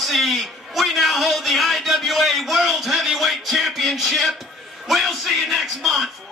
Kelsey. We now hold the IWA World Heavyweight Championship. We'll see you next month.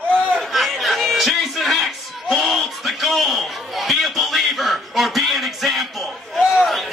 Jason Hexx holds the goal. Be a believer or be an example.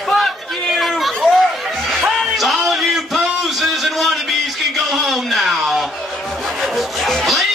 Fuck you. All you poses and wannabes can go home now. Ladies